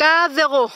K0.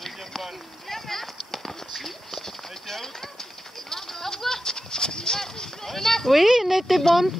Deuxième balle. Elle était out Oui, elle était bonne.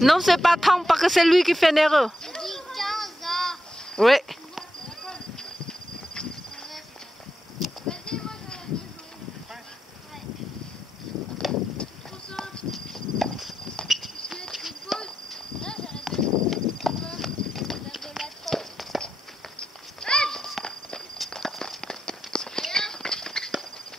Non, c'est pas tant parce que c'est lui qui fait une erreur. J'ai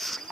dit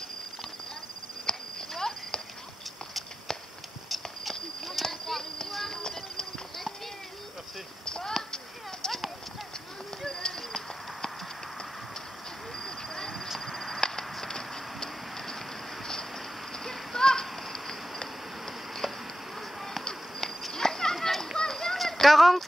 Quarante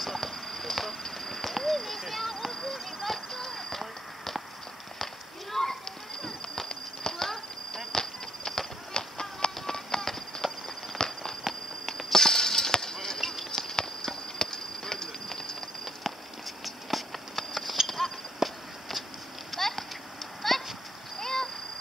ça. Comme ça. Oui, mais c'est un robot, j'ai pas le temps.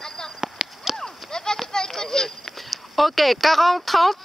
Attends. Ne passe pas le côté. Ok, 40, 30.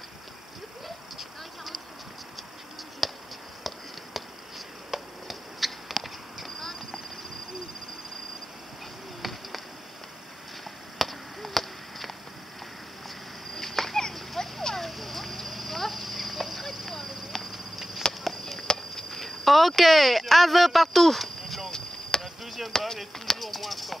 Ok, un partout. Une langue. La deuxième balle est toujours moins forte.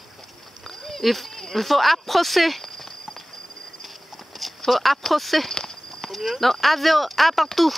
Il, faut approcher. Il faut approcher. Combien? Non, à zéro, un partout.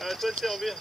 À toi de servir.